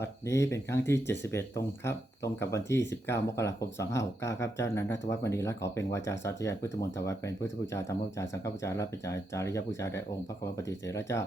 บัดนี้เป็นครั้งที่ 71 ตรงครับ ตรงกับวันที่ 19 มกราคม 2569 ครับ เจ้านันทวัฒน์มณีรัตน์ขอเป็นวาจาสาธยายพุทธมนต์ถวายเป็นพุทธบูชาธรรมบูชา สังฆบูชาและเป็นจาจาริยบูชาแด่องค์พระกวปฏิเสระเจ้า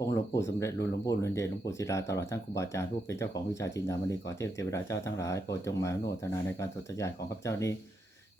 องค์หลวงปู่สมเด็จลวงหลวงปู่เรือนเดชหลวงปู่ศิลาตลอดทั้งครูบาอาจารย์ผู้เป็นเจ้าของวิชาจินดามณีขอเทพเทวดาเจ้าทั้งหลายโปรดจงมาอนุโมทนาในการสดทยายของข้าพเจ้านี้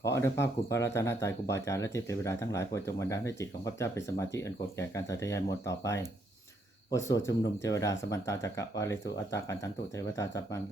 ขออนุภาพคุณพระรัตนตรัยครูบาอาจารย์และเทพเทวดาทั้งหลายโปรดจงบันดาลให้จิตของข้าพเจ้าเป็นสมาธิอันกรธแก่การสดทยายหมดต่อไป บทสวดชุมนุมเทวดาสมันตาจักรวาเลสุอัตตากันตันตุเทวตาจัตมัน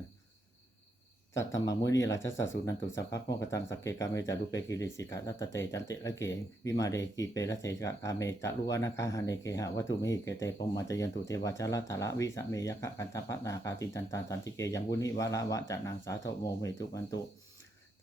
สัตตมังมุนีราชสัสุนันตุสัพพะโมกตังสักเกกาเมจารุเปกิริสิกะรัตเตจันเตละเกวิมาเดกีเปละเสกะกาเมตะลุวานาคาหาเนเกหะวัตุมิหิเกเตปมมาจยันตุเทวาชาลทาระวิสเมยะคะกันตปะนาคาติจันตาสันติเกยังวุนิวะละวะจะนางสาโทโมเมตุกันตุ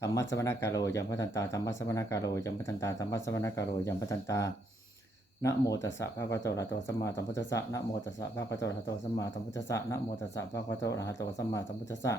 ธรรมะสมณกาโรยัมพันตาธรรมะสมณกาโรยัมพันตาธรรมะสมณกาโรยัมพันตา นะโมตัสสะภะคะวะโตอะระหะโตสัมมาสัมพุทธัสสะนะโมตัสสะภะคะวะโตอะระหะโตสัมมาสัมพุทธัสสะนะโมตัสสะภะคะวะโตอะระหะโตสัมมาสัมพุทธัสสะ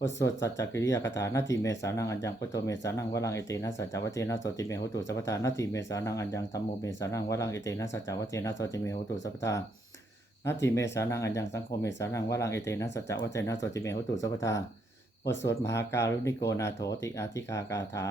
บทสวดสัจจกิริยาคาถานาทีเมสานังอัญญังพุทโธเมสานังวรังเอเตนะสัจจวัตเตนะโสติเมหุตุสัพพทานาทีเมสานังอัญญังธัมโมเมสานังวรังเอเตนะสัจจวัตเตนะโสติเมหุตุสัพพทานาทีเมสานังอัญญังสังโฆเมสานังวรังเอเตนะสัจจวัตเตนะโสติเมหุตุสัพพทาบทสวดมหาการุณิโกนาโถติอาทิคากาถา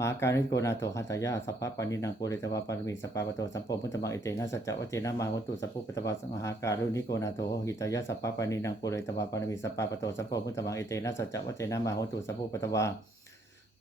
มาการุณิโกนาโถหัตยาสัพพะปานินังปุเรตวาปารมีสัพพะปโตสัมโพพุทธมังเอเตนะสัจจวัตเตนะมาหุตุสัพพุปตวาสมหาการุณิโกนาโถหิตยาสัพพะปานินังปุเรตวาปารมีสัพพะปโตสัมโพพุทธมังเอเตนะสัจจวัตเตนะมาหุตุสัพพุปตวา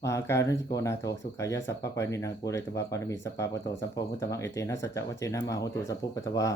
มาการุณิโกนาโถสุขายาสัพพะปานินังปุเรตวาปารมีสัพพะปโตสัมโพพุทธมังเอเตนะสัจจวัตเตนะมาหุตุสัพพุปตวา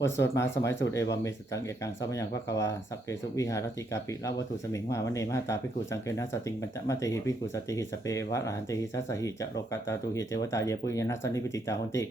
บทสวดมาสมัยสูตรเอวัมเมสุตังเอกังสัพยังพระกวาสัพเพสุวิหารติกาปิละวัตถุสมิงมหาวเนมหาตาภิกขุสังเกนัสติงปัญจมัตติหิภิกขุสติหิสเปวะรหันติหิสัสหิจะโลกตาตุหิเทวตาเยปุยนัสสนิปิติตาหนติ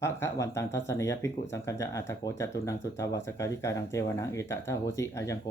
พระคะวันตังทัศนียภิกขุสังกัญจะอัตโกจตุนังสุตตาวาสกาลิกาดังเทวนังเอตตะโหสิอายังโก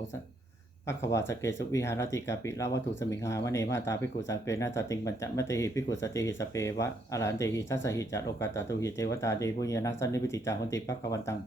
สพระขวาสเกสุวิหารติกาปิละวัตถุสมิงหามเนมาตาภิกขุสังเกนัสสติงปัญจมะเตหิภิกขุสติหิสเปวะอรหันเตหิสัสหิจะโลกาตตุหิเทวตาเยปุยนัสสนิปิติตาหนติพระควันตัง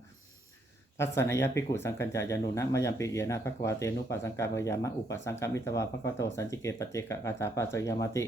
ทัศนยภิกขุสังกัญจายานุนะมยัมปิเยนะภควาเตนุปัสสังกามยามะอุปสังกามิตวาภควโตสันจิเกปเจกะกาถาปัสสยามติ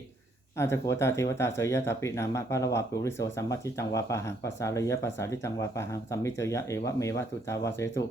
อาจโกตาเทวตาเสยยะตาปินามะพะละวาปุริโสสัมมัติตังวาปะหังปัสสาระยะปัสสาริตังวาปะหังสัมมิเจยะเอวะเมวะสุตาวาเสสุ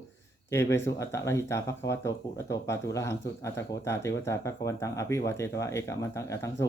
เจเวสุอัตตะละหิตาภควโตปุระโตปาตุละหังสุอาจโกตาเทวตาภควันตังอภิวาเทตวะเอกมันตังอตังสุ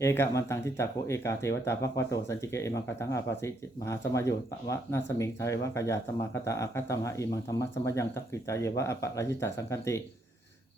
เอกมันตังทิตาโกเอกาเทวตาภควโตสันจิเกเอมังคตังอาภาสิมหาสมโยปะวะนาสมิงไทยวะกายาสมาคตาอาคตมหาอิมังธรรมะสมยังตักขิตาเยวะอปะราชิตาสังคันติ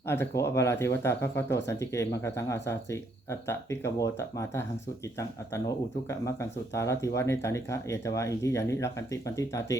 อาตโกอปาราเทวตาภควโตสันจิเกเอมังคตังอาสาสิอัตตะปิกโวตมาตาหังสุจิตังอัตโนอุทุกะมะกังสุตาลติวะเนตานิคะเอตวาอิทิยานิรักันติปันติตาติ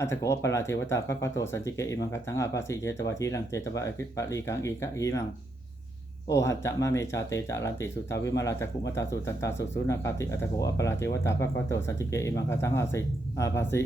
อันตถโกอปราเทวตาพระพัตโตสันติเกอิมังคตังอาภาสิเจตวาทีลังเจตวะอภิปะลีกังอีกะอีมังโอหัจจะมะเมชาเตจะลันติสุทาวิมาลาจักุมตาสุตันตาสุสุนาคาติอัตโกอปราเทวตาพระพัตโตสันติเกอิมังคตังอาสิอาภาสิ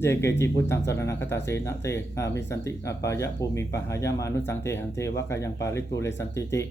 เจเกจิพุทธังสรณคตาเสนะเตอามิสันติอปายะภูมิปหายามานุสังเทหังเทวะกายังปาลิกุเลสันติติ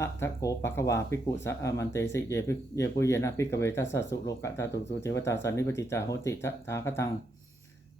อะทโกปะควาภิกขุสะอามันเตสิเยภิเยปุเยนะภิกขเวทัสสะสุโลกะตาตุสุเทวตาสันนิปติตาโหติทะทาคตัง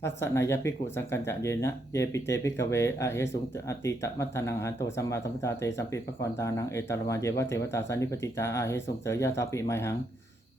ทัสนายภิกุสังกัญจะเยนะ เยปิเตภิกเวอะเหสุงอติตะมัทนังหันโตสัมมาสัมพุทธาเตสัมปิปะกรตานังเอตระมาเยวะเทวตาสันนิปติตาอาเหสุงเสยยะตาปิไมหัง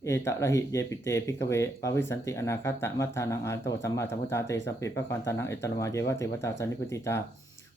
เอตะละหิเยปิเตภิกเวปาวิสันติอนาคตะมัทธานังหันโตสัมมาสัมพุทธาเตสัมปิปะกรตานังเอตระมาเยวะเทวตาสันนิปติตา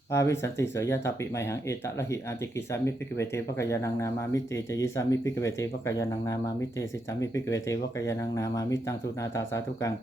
ปาวิสันติเสยยะตาปิไมหังเอตะละหิอาติกิสามิปิกเวเทวกายานังนามามิเตเจยิสามิปิกเวเทวกายานังนามามิเตสิสามิปิกเวเทวกายานังนามามิตังสุนาตาสาธุกัง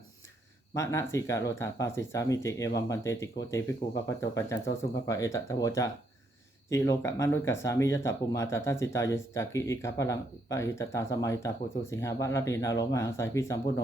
มะนะสิกะโรธาปาสิสามิติเอวัมปันเตติโกเตภิกขุปะปะโตปัญจันโสสุภะปะเอตะทะโวจะติโลกะมนุษย์กัสสามิยะตะปุมาตทัสสิตายสิตากิอิกาพลังปะหิตตาสมาหิตาปุถุสิงหาบะลตินาโลมหังไสพิสัมพุโน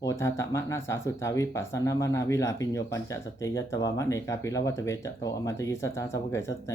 โอทาตะมะนะสาสุทธาวิปัสสนามนาวิลาปิญโยปัญจสตเตยัตวามะเนกาปิลวัตเวจะโตอมันตยิสตาสัพเพเกสัตเต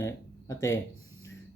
อเต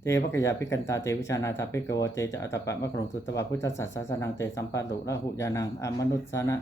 เตวกยาภิกันตาเตวิชานาตาภิกโวเตจะอัตตปะมะขรงสุตตวาพุทธสัสสนังเตสัมปันตุละหุยานังอมนุสสนะ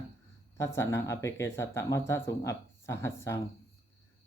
ทัสสนังอเปเกสัตตมัสสะสุงอัปสหัสสัง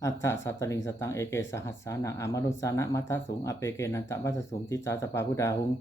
อัตถสัตตลิงสตังเอเกสหัสสานังอมนุสสนะมัทสุงอเปเกนันตวัสสุงทิสาสปาพุดาหุง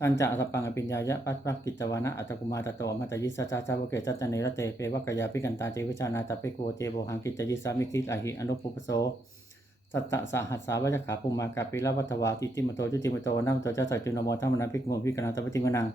ตันจะสปังอภิญญายะปัสปักกิจวานะอัตกุมาตโตมัตยิสจาจาวเกจัตเนรเตเปวกยาภิกันตาเตวิชานาตเปโกเตโบหังกิจยิสามิคิอหิอนุปุปโสสัตตะสหัสสาวัจขาปุมากาปิลวัตวาติติมโตจุติมโตนัมโตจัสสจุนโมทัมมนันภิกโมภิกนันตปฏิมนัง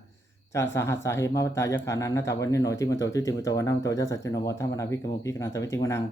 จาสหัสสาเหมาวตายขานันนาตาวันนิโนติมโตจุติมโตวันนัมโตจัสสะจุนโมทัมมนันภิกโมภิกนันตปฏิมนัง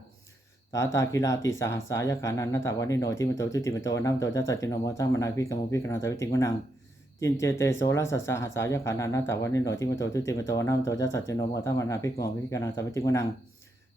ตาตาคิลาติสหัสสายขานันนาตาวันนิโนทิมโตจุติมโตวันนัมโตจัสสจิโนโมทัมมนาภิกขมุภิกขณาสวิติงวนังจินเจเตโสรัสสะหัสสายขานันนาตาวันนิโนทิมโตจุติมโตวันนัมโตจัสสจิโนโมทัมมนาภิกขมุภิกขณาสวิติงวนัง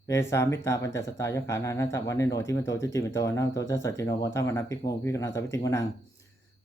เวสามิตาปัญจสตายขานันนาตาวันนิโนทิมโตจุติมโตวันนัมโตจัสสจิโนโมทัมมนาภิกขมุภิกขณาสวิติงวนัง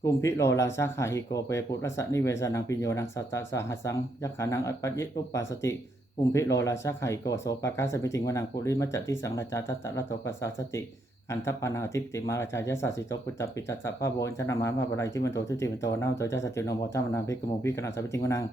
กุมพิโลลาชาขาหิโกเปปุรัสะนิเวสนังปิโยนังสัตตสหัสังยักขานังอัปยิอุปปาสติกุมพิโลลาชาขาหิโกโสปากาสมิติงวนังปุริมัจจติสังราชาตัตตะระโตปัสสสติ อันทัปานาทิปติมาราชายสัสิโตปุตตปิตัสสะพะโวอินทนามามาปรายที่มันโตทุติมันโตนาโตจัสสติโนโมตัมนาภิกมุภิกขณาสมิติงวนัง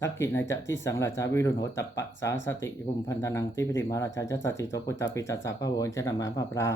ทักขิในจะที่สังราชาวิรุณโหตัปปะสาสติกุมพันธนังทิปติมาราชายสัสิโตปุตตปิตัสสะพะโวอินทนามามาปรา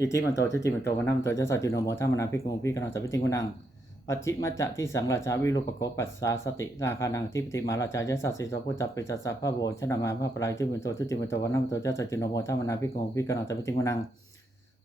อิทิมันโตทิติมันโตวันนัมโตจัสสะจิโนโมทัมมนาภิกุมุภิกขณาสัพพิติงกุนังปัจจิมัจจะที่สังราชาวิรุปโกปัสสาสติราคานังทิปติมาราชายัสสะสิโตพุทธปิจัสสะพระโวชนะมาพระปรายทิมันโตทิติมันโตวันนัมโตจัสสะจิโนโมทัมมนาภิกขุมภิกขณาสัพพิติงกุนัง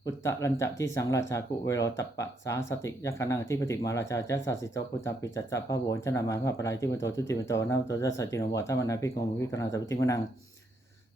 อุตตะลัญจะที่สังราชากุเวโรตัปปะสาสติยักขานังทิปติมาราชายัสสะสิโตพุทธปิจัสสะพระโวชนะมาพระปรายทิมันโตทิติมันโตวันนัมโตจัสสะจิโนโมทัมมนาภิกขุมภิกขณาสัพพิติงกุนัง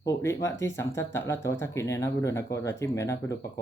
ปุริมะที่สังทัตตะละโตทักขิเนนะวิรุณโกราชิเมนะวิรุปโก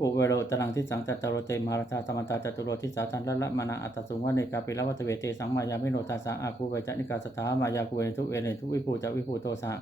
อุเวโรตรังทิสังจัตตโรเตมหาราชาธรรมตาจตุโรทิสาทันละละมานาอัตตสุงวเนกาปิละวัตเวเตสังมายามิโนทาสาอาคูเวจนิกาสถามายาคูเวทุเวเนทุวิภูจะวิภูโตสะ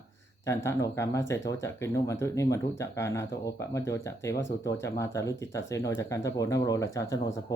จันทะโนกามาเสโทจะกินุมันทุนิมันทุจะกานาโตโอปะมะโยจะเทวสุโตจะมาจารุจิตตเสโนจะกันทะโพนโรราชาชโนสโพ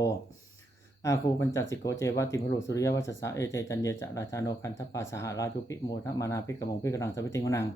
อาคูปัญจสิโกเจวะติมรุสุริยวัชสะเอเจจันเยจะราชาโนคันทปาสหราชุปิโมทมานาภิกมงภิกนังสวิติงนัง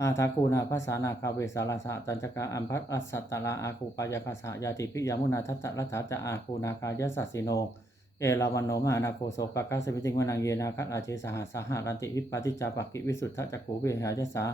อาทาคูนาภาษานาคาเวสาราสะตันจกาอัมพัสอัสสัตตลาอาคูปายาคาสายาติปิยามุนาทัตตะรัฐาจะอาคูนาคายสัสสิโน เอลาวันโนมานาโคโสปะกัสมิติงวนังเยนาคัตอาเจสหสหารันติวิปปติจาปกิวิสุทธจักขูเวหายสา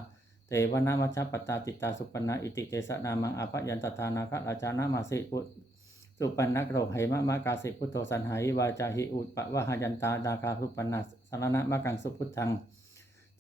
เตวนามัชฌปตาติตาสุปนนาอิติเตสนามังอาภยันตทานาคราจานามาสิปุสุปันนักโรไหมะมะกาสิพุทโธสันหายวาจาหิอุปปะวะหายันตาดาคาสุปันนาสารณะมะกังสุพุทธัง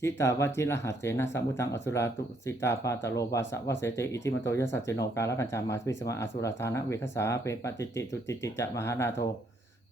ทิตาวชิรหัสเสนะสัมุตังอสุราตุสิตาปาตโลวาสวะเสติอิทิมโตยสัจโนกาลกัญจามาสวิสมาอสุราธานะเวทสาเปปติติจุติติจะมหานาโท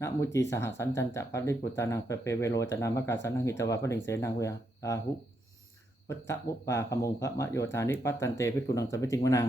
นะมุจีสหสันจันจะปัริปุตานังเปเปเวโรจนามกาสันนังหิตวะพลิงเสนังเวลาหุวัตตะมุปปาขมงพระมะโยธานิปัตตันเตพิกุนังสมิติงวนัง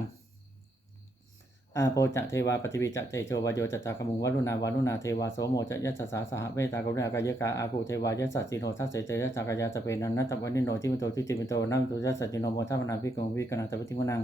อาโปจะเทวาปฏิวิจะเจโชวาโยจตาคมุงวัลุนาวาลุนาเทวาโสโมจะยัสสาสหเวตากรุณากายกาอาคูเทวายัสสิโนทัสเสเจยัสกายาสเปนันนัตตวันนิโนทิมโตทิติมิโตนัมตุยัสสิโนโมทัมนาภิกขุวิกนังตวิติมุนัง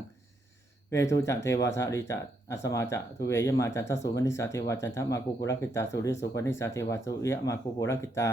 เวทุจะเทวาสาริจะอัสมาจะทุเวยมาจันทสุมนิสาเทวาจันทมาคูปุรกิตาสุริสุปนิสาเทวาสุเยมาคูปุรกิตา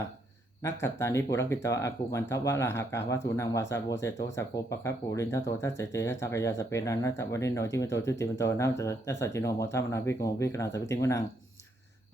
นักขัตตานิปุรกิตาอากูมันทวะลาหากาวาสุนังวาสาโวเสโตสัโกปะคะปูรินทโตทัสเสเจยัสกายาสเปนันนัตวันนิโนทิมิโตทิติมิโตนัมตุยัสสจิโนโมทัมนาภิกขุวิกนังตวิติมุนัง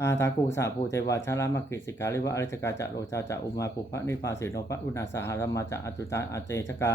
อาตากูสาภูเทวาชาลามกิสิกาลิวะอริจกาจะโลชาจะอุมาปุพะนิพาสิโนปะอุณาสหารมาจะอตุตาอเตชกา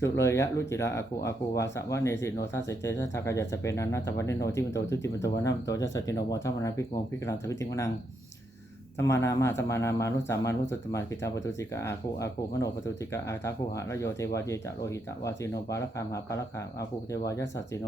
สุเลยยะรุจิราอากูอากูวาสะวะเนสิโนทัสเสเจทัสกายะสเปนันนัตวันนิโนทิมิโตทิติมิโตวันนัมโตยัสสจิโนโมทัมนาภิกขุวิกนังตวิติมุนัง สมานามาสมานามานุสามานุสุตตมากิตาปตุติกาอาคูอาคูมโนปตุติกาอาตาคูหะระโยเทวาเยจะโลหิตะวาสิโนปาลคามหาปาลคามอาคูเทวายัสสสิโน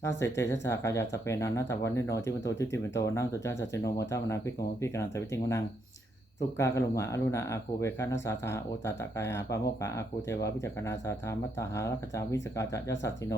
ทัสเสเตชัสสากายาสเปนันนัตวันนิโนทิมิโตทิติมิโตนั่งตุจัสสสิโนโมทัมนาภิกขุวิกนังตวิติมุนังทุกกากลุมาอรุณาอาคูเวคานัสสาธาโอตตะกายาปาโมกขาอาคูเทวาวิจักนาสาธามัตตาหาลักจาวิสกาจะยัสสสิโน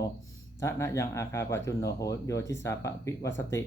ทะนะยังอาคาปจุนโนโหโยทิสาปะวิวัสติ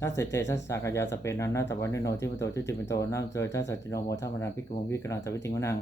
ทัสเสเตทัสสากายาสเปนันนาตวันนิโนทิมิโตทิติมิโตนังเจยทัสสจิโนโมทัมนาภิกขุวิกนังตวิติมุนัง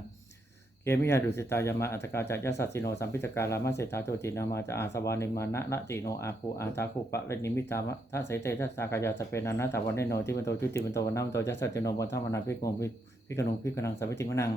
เกมิยาดุสิตายามาอัตกาจัยัสสิโนสัมพิตกาลามาเสตาโจตินามาจะอาสวานิมานะนะติโนอาคูอาตาคูปะเลนิมิตามะทัสเสเตทัสสากายาสเปนันนาตวันนิโนทิมิโตทิติมิโตนังโตยัสสจิโนโมทัมนาภิกขุวิกนังภิกนังสัพพิติมุนัง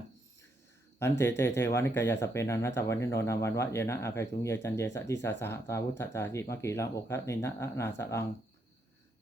อันเตเตเทวานิกายาสเปนันนัตวันนิโนนาวันวะเยนะอาภัยทุงเยจันเยสะทิสาสหตาวุฒจาจิมะกีรังโอคะนินะอนาสลัง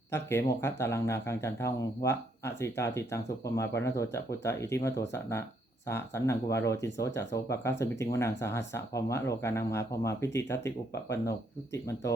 ทักเขโมคะตาลังนาคังจันทังวะอสิตาติตังสุปมาปนโตจะปุตตะอิทิมโตสนะสหสันนังกุวารโรจินโสจะโสปะกัสมิติงวนังสหัสสะพมะโลกานังมหาพมาพิติทัตติอุปปันโนพุติมันโต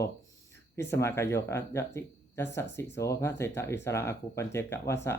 พิสมากโยกะยติยัสสิโสพระเศตะอิสระอาคูปัญเจกะวะสะ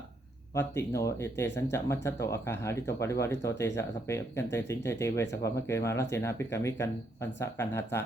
วัติโนเอเตสัญจะมัชโตอาคาหาริโตปริวาริโตเตสะสเปอภิกันเตสินเตเตเวสภามะเกมาลเสนาภิกามิกันปันสะกันหัตตะ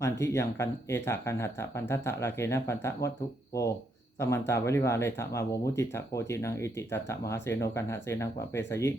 มันทิยังกันเอถากันหัตถะปันทัตตะลาเกนะปันทะวัตถุโว สมันตาวริวาเลทะมาโวมุติทะโกจินังอิติตัตตะมหาเสโนกันหะเสนังปะเปสยิ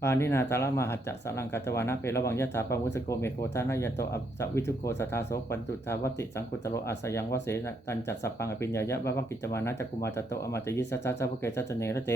ปานินาตาละมหัจจะสลังกัจวานะเประวังยะถาปมุสโกเมโกทานายโตอัปสวิทุโกสัทธาโสปันตุทาวติสังกุตโรอาสยังวเสนตันจัตสัพพังอภิญญายะวะวกิจวานะจักกุมาตโตอมตยิสัจจาภุเกจัตเนระเต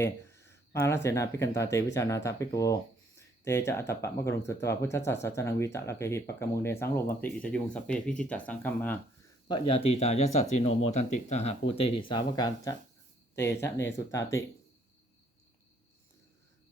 มาลเสนาภิกันตาเตวิชานาตาภิโกเตจะอัตตปะมะกรุงสุตวาพุทธสัสสัจนังวีตะละเกหิปะกมุงเนสังโลมันติอิจยุงสเปพิจิตตสังคัมมา ปะยาตีตายสัตสิโนโมทันติสหภูเตหิสาวการจะเตชะเนสุตตาติ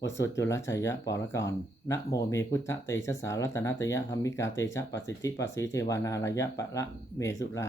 บทสวดจุลชัยยะปรกรนะโมเมพุทธเตชะสารัตนตยะธรรมิกาเตชะปัสสิทธิปัสสีเทวานาลยะปะละเมสุลา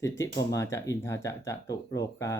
ติติปมาจะอินทาจะจะตุโลกา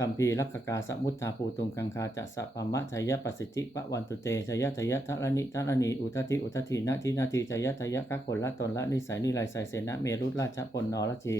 กัมพีลักกาสมุทธาภูตุงกังคาจะสัพพมะชัยยะปัสสิทธิปะวันตุเตชัยยะทยะทะละนิทะละนีอุทธิอุทธินาทินาทีชัยยะทยะกักคนละตนละนิสัยนิไลไสเสนะเมรุตราชปนนรชี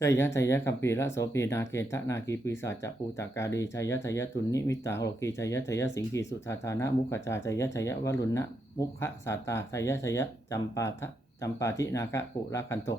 ชัยยะชัยะกัมปีละโสปีนาเกทะนาคีปีศาจจะปูตากาลีชัยยะชัยะตุนนิมิตาโหกีชัยยะชัยะสิงคีสุธาธานะมุขจาชัยยะชัยะวรุณนะมุขะสาตาชัยยะชัยะจำปาทะจำปาทินาคะปุละคันโต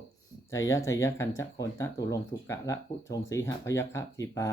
ชัยยะชัยยะคันจะโคนตะตุลงสุกะละพุชงสีหะพยัคฆทีปา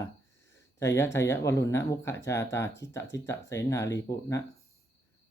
ชัยยะชัยยะวรุณนะมุขะชาตาชิตะชิตะเสนาลีปุนะ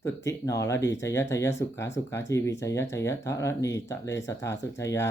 ตุตินอรดีชยชยะสุขาสุขาทีวีชยชยทะรณีตะเลสทาสุชยา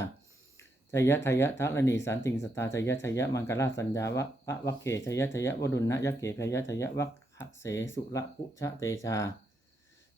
ชยทยทะรณีสันติงสตาชยชยะมังกลาสัญญาวะพระวัคเขชยชยะวรุณนะยะเขพยชยะวัคเสสุละพุชะเตชา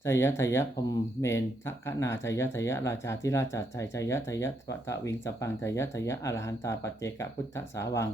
ชัยทยพมเมนทะคนาชัยทยะราชาธิราชาชัยชัยทยปตะวิงสปังชัยทยะอรหันตาปัจเจกพุทธสาวัง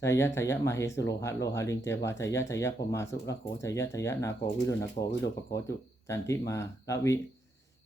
ชัยทยะมเหสุโลหะโลหะลิงเทวาชัยทยะพมาสุระโขชัยทยะนาโกวิรุณโกวิโรปโกจุจันทิมาละวิ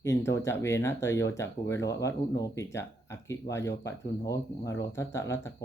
อินโทจะเวนะเตโยจะกุเวโรวัตอุโนปิจะอคิวายโยปะชุนโหมาโรทัตตะรัตโก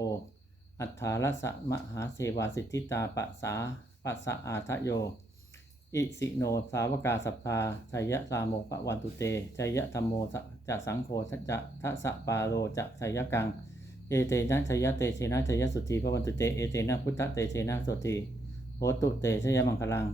อัฏฐาลสะมหาเสวาสิทธิตาปะสาปัสสะอาทะโย อิสิโนสาวกาสัพพาชัยยะสามโมปะวันตุเตชัยยะธรรมโมจะสังโฆจะทะสะปาโลจะชัยยะกัง เอเตนะชัยยะเตเชนะชัยยะสุตีปะวันตุเตเอเตนะพุทธเตเชนะสุตีโหตุเตชัยยะมังคลัง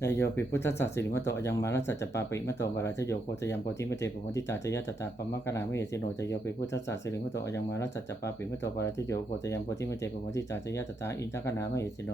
ชยโยปิพุทธสัสสิริมโตยังมารัสสจจปาปิมโตวาราชโยโคตยัมโพธิมเตปโมทิตาจยะตตาปมะกนาเมเสโนชยโยปิพุทธสัสสิริมโตยังมารัสสจจปาปิมโตวาราชโยโคตยัมโพธิมเตปโมทิตาจยะตตาอินทกนาเมเสโน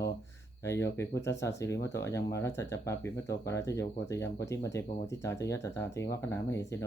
ชยโยปิพุทธสัสสิริมโตอยังมารัสจจปาปิมโตวาราชโยโคตยัมโพธิมเตปโมทิตาจยตตาเทวกนามเหสิโน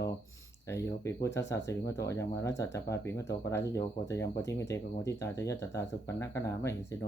ชยโยปิพุทธสัสสิริมโตอยังมารัสจจปาปิมโตวาราชโยโคตยัมโพธิมเตปโมทิตาจยตตาสุปนกนามเหสิโน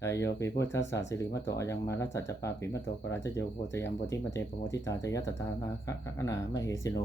ชายโยปิพุทธศาสิริมโตอยังมารัสสัปาปิมโตปราชโยโพตยัมโพธิมเตปโมทิตาจยตตานาคะคะนามเหสิโน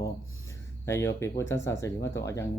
ชายโยปิพุทธศาสิริมโตอยัง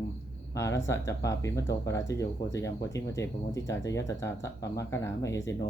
มารัสสัจจปาปิมโตปราชโยโพตยัมโพธิมเตปโมทิตาจยะตตาสัปปมะคะนามเหสิโน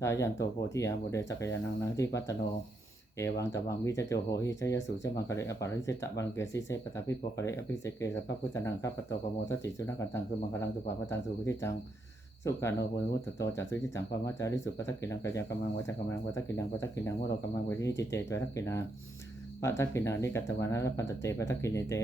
สายันโตโพธิยามโมเดจักยานังนังที่ปัตโน เอวังตวังวิจโจโหหิชยสุชมังคะเลอปาริสิตะบังเกสิเสปตาพิโปคะเลอภิเสเกสัพพพุทธนังข้าปโตปโมทติสุนักันตังสุมังคลังสุปาปตังสุวิทิตังสุขาโนโพนุตโตจัตสุจิตังปามาจาริสุปัตกินังกายกัมมังวัจกัมมังวัตกินังปัตกินังวโรกัมมังวิจิเตตัวทักกินาปัตกินานิกัตตวานะปันตเตปัตกินเต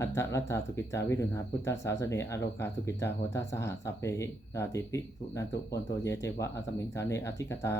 อัตตรัตถาตุกิตาวิรุณหาพุทธศาสเนอโลคาตุกิตาโหตาสหสัพเพหิราติปิสุนันตุปนโตเยเตวะอัสมิงฐานเนอธิกตา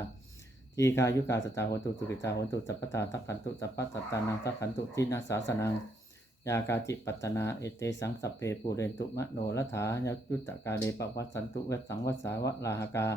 ทีคายุกาสตาโหตุตุกิตาโหตุสัพพตาทักขันตุสัพพตัตตานังทักขันตุทินาสาสนังยากาจิปัตตนาเอเตสังสัพเพปูเรนตุมะโนรัฐายยุตตกาเดปวัสสันตุเวสังวสาวะลาหกา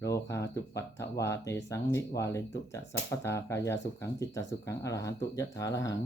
โลคาตุปัตถวาเตสังนิวาเลนตุจะสัพพตากายาสุขังจิตตสุขังอรหันตุยะถาละหัง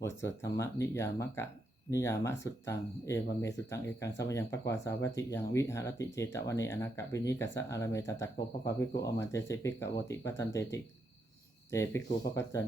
บทสวดธรรมนิยามกะ นิยามะสุตตัง เอวเมสุตตัง เอกังสัมยังปะกวาสาวัติยังวิหารติเจตวเนอนากะปินิกัสสะอารเมตตะโกปะกวาภิกขุอมันเตเสปิกะวติปัตันเตติเตปิกขุปะกัจจัน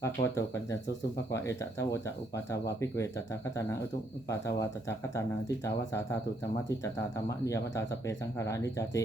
ภะควะโตปัญจสุสุภะควะเอตตะโวจะอุปาทาวาภิกเวตตาคตานังอุตุอุปาทาวาตถาคตานังทิตาวาสาธาตุธรรมทิตตาธรรมนิยมตาสเปสังขารานิจจติ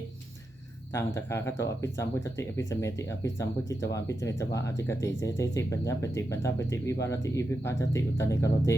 ตังตถาคตโตอภิสัมพุทธติอภิสเมติอภิสัมพุทธิตวาอภิสเมตวาอธิกติเสเตสิปัญญาปฏิปัญญาปฏิวิวารติอิพิพาชติอุตตนิกรติ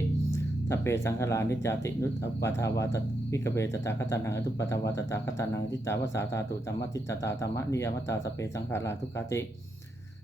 สเปสังขารานิจจตินุตอปาทาวาตภิกเวตตาคตานังอุตุปาทาวาตถาคตานังทิตาวสาธาตุธรรมทิตตาธรรมนิยมตาสเปสังขาราทุกขติ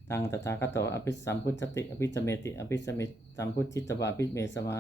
ตังตถาคตอภิสัมพุทธติอภิสเมติอภิสมิสัมพุทธิตวาอภิเมสมา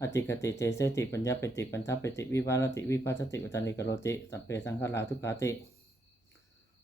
อติกติเจเสติปัญญาปติปัญญาปติวิวารติวิภัชติอุตานิกรติสัพเพสังขาราทุกขติ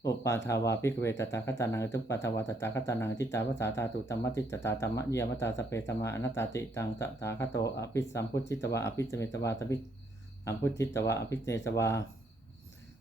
อุปาทาวาภิกเวตตาคตานังทุปาทาวาตตาคตานังทิตาวสาตาตุตมมติตตาตมมะเยมตาสเพธรรมาอนัตตาติตังตถาคโตอภิสัมพุทธิตวาอภิสมิตวาตภิสัมพุทธิตวาอภิเนสวา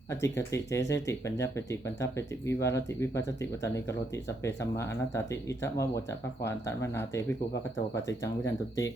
อติกติเจเสติปัญญาปติปัญทปติวิวารติวิปัสสติวัตานิกรติสเปสัมมาอนัตตติอิทะมะโมจะภควานตันมนาเตภิกขุภคโตปฏิจังวิรันตุติ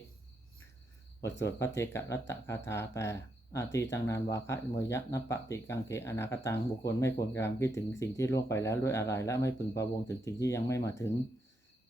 บทสวดพระเทกะรัตตคาถาแปล อาตีตังนานวาคะเมยะนปติกังเกอนาคตังบุคคลไม่ควรกำลังคิดถึงสิ่งที่ล่วงไปแล้วด้วยอะไร และไม่พึงพะวงถึงสิ่งที่ยังไม่มาถึง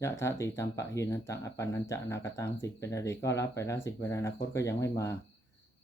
ยะทะติตัมปะหินันตังอปันนันจะอนาคตังสิ่งเป็นอดีตก็รับไปแล้วสิ่งเป็นอนาคตก็ยังไม่มา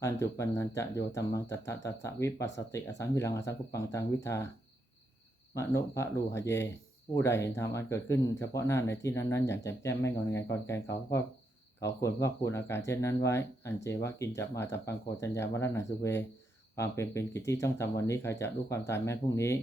ปัญจุปันนันจะโยตัมมังตัตตะตัตตะวิปัสสติอสังวิรังอสังกุปังตังวิทามนุภะรูหเย ผู้ใดเห็นธรรมอันเกิดขึ้น เฉพาะหน้าในที่นั้นๆ อย่างแจ่มแจ้งไม่งอนงายกอนแกงเขาก็ เขาควรว่าคูณอาการเช่นนั้นไว้ อันเจวะกินจับมาตับปังโคจัญญามรณะสุเว ความเป็นเป็นกิจที่ต้องทำวันนี้ใครจะรู้ความตายแม้พรุ่งนี้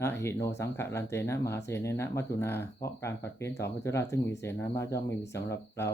นะหิโนสังขะลันเตนะมหาเสนนะมัจจุนา เพราะการปัดเปลี่ยนต่อพระจุราชซึ่งมีเสนามากย่อมไม่มีสำหรับเรา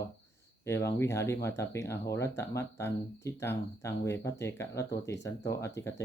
เอวังวิหาริมาตาปิงอโหรัตมัตตันทิตังตังเวพระเตกะระโตติสันโตอติกเต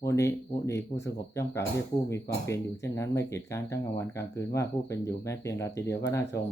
มุนิมุนีผู้สงบย่อมกล่าวเรียกผู้มีความเพียรอยู่เช่นนั้นไม่เกียจการทั้งกลางวันกลางคืนว่าผู้เป็นอยู่แม้เพียงราตรีเดียวก็น่าชม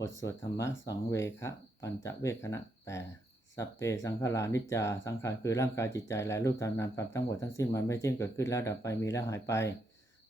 บทสวดธรรมะสังเวคะปัญจเวคณะแปดสัพเตสังขารานิจจา สังขารคือร่างกายจิตใจและรูปธรรมนามธรรมทั้งหมดทั้งสิ้นมันไม่เที่ยงเกิดขึ้นแล้วดับไปมีแล้วหายไป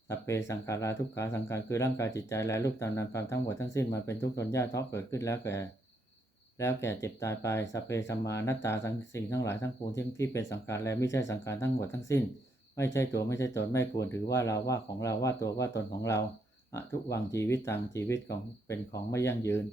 สัพเพสังขาราทุกขาสังขารคือร่างกายจิตใจและรูปธรรมนามธรรมทั้งหมดทั้งสิ้นมันเป็นทุกข์ทนยากเพราะเกิดขึ้นแล้วแก่แล้วแก่เจ็บตายไปสัพเพสัมมานัตตาสังสิ่งทั้งหลายทั้งปวงที่ที่เป็นสังขารและไม่ใช่สังขารทั้งหมดทั้งสิ้น ไม่ใช่ตัวไม่ใช่ตนไม่ควรถือว่าเราว่าของเราว่าตัวว่าตนของเรา อทุกวังชีวิตตังชีวิตของเป็นของไม่ยั่งยืน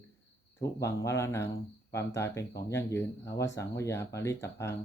ทุกวังวรนัง ความตายเป็นของยั่งยืนอาวสังวยาปาริตพัง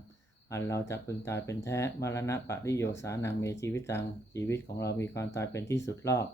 อันเราจะพึงตายเป็นแท้มรณะปริโยสานังเมชีวิตตังชีวิตของเรามีความตายเป็นที่สุดรอบ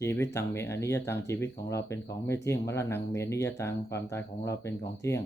ชีวิตตังเมอนิยตังชีวิตของเราเป็นของไม่เที่ยงมรณังเมนิยตังความตายของเราเป็นของเที่ยง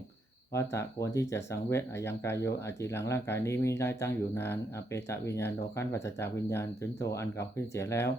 ว่าตะควรที่จะสังเวชอายังกายโยอาจิลังร่างกายนี้ไม่ได้ตั้งอยู่นานอเปตะวิญญาณโลคันวัจจาวิญญาณถึงโตอันเก่าขึ้นเสียแล้ว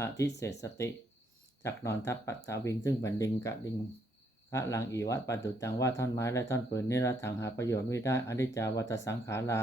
อธิเศษสติจักนอนทับปัตตาวิง ซึ่งเป็นดิงกะดิงพระลังอีวัตปตุตังว่าท่อนไม้และท่อนปืนนิรัตถังหาประโยชน์ไม่ได้อนิจจาวัตสังขารา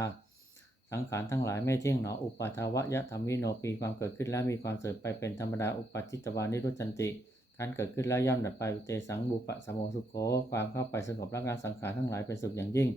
สังขารทั้งหลายไม่เที่ยงหนออุปาทาวะยะธรรมวิโนปีความเกิดขึ้นแล้วมีความเสื่อมไปเป็นธรรมดาอุปัจิตวานิรุจันติการเกิดขึ้นแล้วย่อมดับไปเตสังบุปะสมโมสุโขความเข้าไปสงบร่างกายสังขารทั้งหลายเป็นสุขอย่างยิ่ง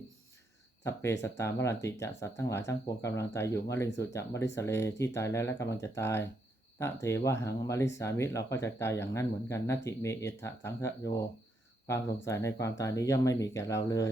สัพเพสตามรันติจะสัตว์ทั้งหลายทั้งปวงกำลังตายอยู่มะเร็งสุจะมริสเลที่ตายแล้วและกำลังจะตาย ตะเทวหังมริสามิเราก็จะตายอย่างนั้นเหมือนกันนัตติเมเอตะสังขโย ความสงสัยในความตายนี้ย่อมไม่มีแก่เราเลย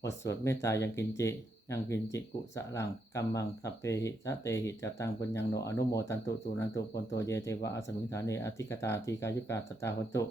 บทสวดเมตตายังกินจิ ยังกินจิกุสะลังกัมมังสัพเพหิสะเตหิจตังปุญญังโนอนุโมตันตุตุนันตุปนโตเยเทวะอสมิงฐานีอธิกตาทีกายุกาตตาหนตุ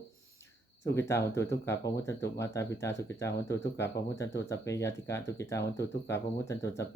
สุกิตาหนตุทุกขะปมุตตันตุมาตาปิตาสุกิตาหนตุทุกขะปมุตตันตุสัพเพยาติกาสุกิตาหนตุทุกขะปมุตตันตุสัพเพ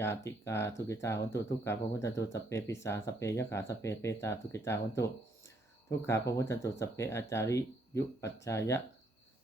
ยาติกาสุกิตาหนตุทุกขะปมุตตันตุสัพเพปิสาสัพเพยะขาสัพเพเปตาสุกิตาหนตุทุกขะปมุตตันตุสัพเพอาจาริยุปัจจายะ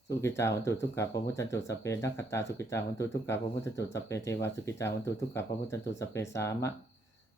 สุกิตาวันตุทุกขะปมุตตันตุสัพเพนักขตาสุกิตาวันตุทุกขะปมุตตันตุสัพเพเทวาสุกิตาวันตุทุกขะปมุตตันตุสัพเพสามะ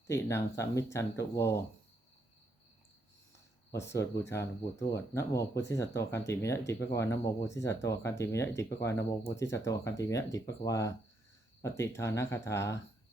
ตินังสัมมิชันตุโว บทสวดบูชาหลวงปู่ทวดนะโมพุทธิสัตโตคันติมิยะอิติปะกวานะโมพุทธิสัตโตคันติมิยะอิติปะกวานะโมพุทธิสัตโตคันติมิยะอิติปะกวาปฏิทานคาถา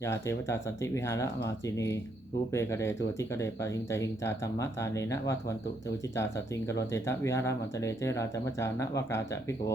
ยาเทวตาสันติวิหารมาจินีรูเปกะเดตัวที่กะเดปะหิงแตาหิงตาธรรมะตาเนนะวัทวันตุเทวจิตาสัตติงกโรเตทะวิหารมันตเลเทราจมจานะวากาจะพิกโว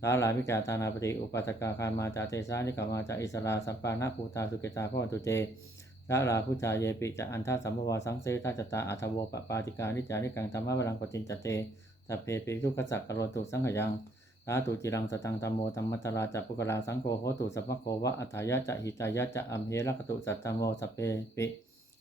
สาลามิจาตานาปฏิอุปัสกาคามาจาเตสานิกามาจาอิสราสัปปานาภูตาสุเกตาพระตุเต สาลาพุทธาเยปิจะอันทาสัมภวาสังเสทาจตาอัทโวปปาติกานิจานิกังธรรมะวรังปฏินจเตสัพเพปิทุกขสักกโรตุสังขยังสาตุจิรังสตังธรรมโมธรรมตราจัปุกราสังโฆโหตุสัพพะโควะอัฏฐายะจะหิตายะจะอัมเหระกตุสัตตโมสัพเพปิ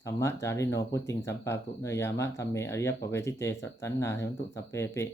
ธรรมะจาริโนพุทธิงสัมปาตุเนยามะธรรมเมอริยปเวทิเตสัตตันนาเหมตุสัพเพปิ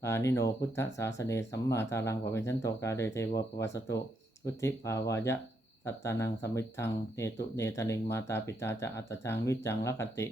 ปานิโนพุทธศาสเนสัมมาตาลังปเวชันโตกาเดเทวปวัสตุพุทธิภาวายะ ตัตตานังสมิทังเนตุเนตนิงมาตาปิตาจะอัตจังมิจังลักขติ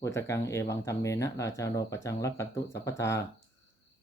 ปุตกังเอวังธรรมเมนะราชาโนปจังลักขตุสัพพทา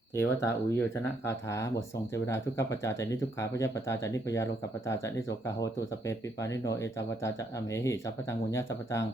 เทวตาอุโยชนะคาถาบททรงเทวดาทุกขปจาจานิทุกขาพยาปตาจานิปยาโลกปตาจานิโสกาโหตุสเปปิปานิโนเอตาวตาจะอเหหิสัพพตังมุญญาสัพพตัง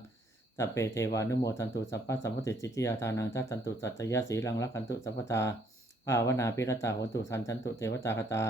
สัพเพเทวานุโมทันตุสัพพะสัมปติจิตติยาทานังทัตันตุสัตยาสีลังลักขันตุสัพพทาภาวนาพิรตาโหตุสันจันตุเทวตาคตา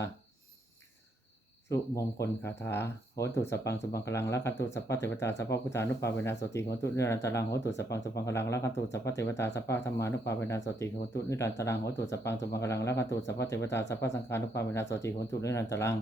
สุมงคลคาถาโหตุสปังสุบังคลังละกันตุสัพพะเทวตาสัพพะพุทธานุภาเวนะโสติโหตุนิรันตรังโหตุสปังสุบังคลังละกันตุสัพพะเทวตาสัพพะธรรมานุภาเวนะโสติโหตุนิรันตรังโหตุสปังสุบังคลังละกันตุสัพพะเทวตาสัพพะสังฆานุภาเวนะโสติโหตุนิรันตรัง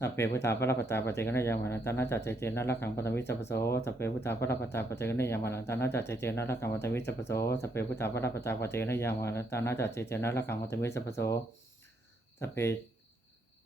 สัพเพพุทธาพระปตาปฏิกันยังมหันตานาจัจเจเจนะรักขังปตมิสัพโสสัพเพพุทธาพระปตาปฏิกันยังมหันตานาจัจเจเจนะรักขังปตมิสัพโสสัพเพพุทธาพระปตาปฏิกันยังมหันตานาจัจเจเจนะรักขังปตมิสัพโสสัพเพ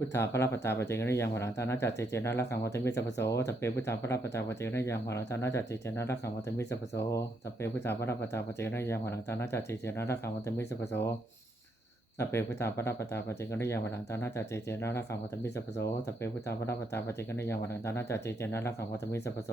พุทธาพระปตาปฏิกันยังมหันตานาจัจเจเจนะรักขังปตมิสัพโสสัพเพพุทธาพระปตาปฏิกันยังมหันตานาจัจเจเจนะรักขังปตมิสัพโสสัพเพพุทธาพระปตาปฏิกันยังมหันตานาจัจเจเจนะรักขังปตมิสัพโสสัพเพพุทธาปรัปตาปฏิกันยังวังตานาจัตเจเจนะรักขังวัตมิสัพโสสัพเพพุทธาปรัปตาปฏิกันยังวังตานาจัตเจเจนะรักขังวัตมิสัพโส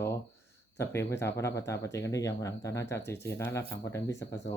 สัพเพพุทธาปรัปตาปฏิกันยังวังตานาจัตเจเจนะรักขังวัตมิสัพโส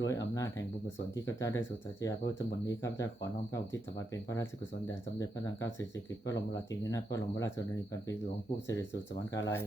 ด้วยอำนาจแห่งบุญกุศลที่ข้าพเจ้าได้สุดสัจยาพระพุทธมนต์นี้ข้าพเจ้าขอน้อมเข้าอุทิศถวายเป็นพระราชกุศลแด่สมเด็จพระนางเจ้าสิริกิติ์พระบรมราชินีนาถพระบรมราชชนนีพันปีหลวงผู้เสด็จสู่สวรรคาลัย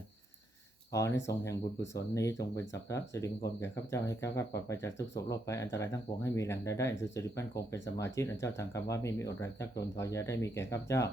ขอในสงแห่งบุญกุศลนี้จงเป็นสัพพะสิริมงคลแก่ข้าพเจ้าให้แก้วกลาปลอดภัยจากทุกโศกโรคภัยอันตรายทั้งปวงให้มีแหล่งใดได้สุจริตมั่นคงเป็นสมาธิอันเจ้าทางคำว่าไม่มีอดแรงยากจนขอยาได้มีแก่ข้าพเจ้า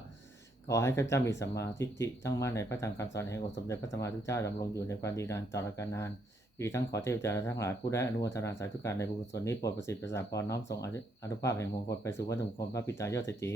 ขอให้ข้าพเจ้ามีสัมมาทิฏฐิตั้งมั่นในพระธรรมคำสอนแห่งองค์สมเด็จพระสัมมาสัมพุทธเจ้าดำรงอยู่ในความดีนานตลอดกาลนานาน อีกทั้งขอเทพเจ้าทั้งหลายผู้ได้อนุโมทนาสาธุการในบุญส่วนนี้โปรดประสิทธิ์ประสาพรน้อมส่งอนุภาพแห่งมงคลไปสู่วัตถุมงคลพระปิตายอดเศรษฐี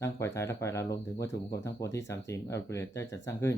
ทั้งฝ่ายไทยและฝ่ายลาวรวมถึงวัตถุมงคลทั้งปวงที่สามสิบอัลเบรตได้จัดสร้างขึ้น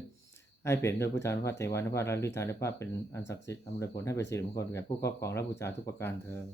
ให้เปลี่ยนด้วยพุทธานุภาพเทวานุภาพและฤทธานุภาพเป็นอันศักดิ์สิทธิ์อำนวยผลให้เป็นสิริมงคลแก่ผู้ครอบครองและบูชาทุกประการเทอ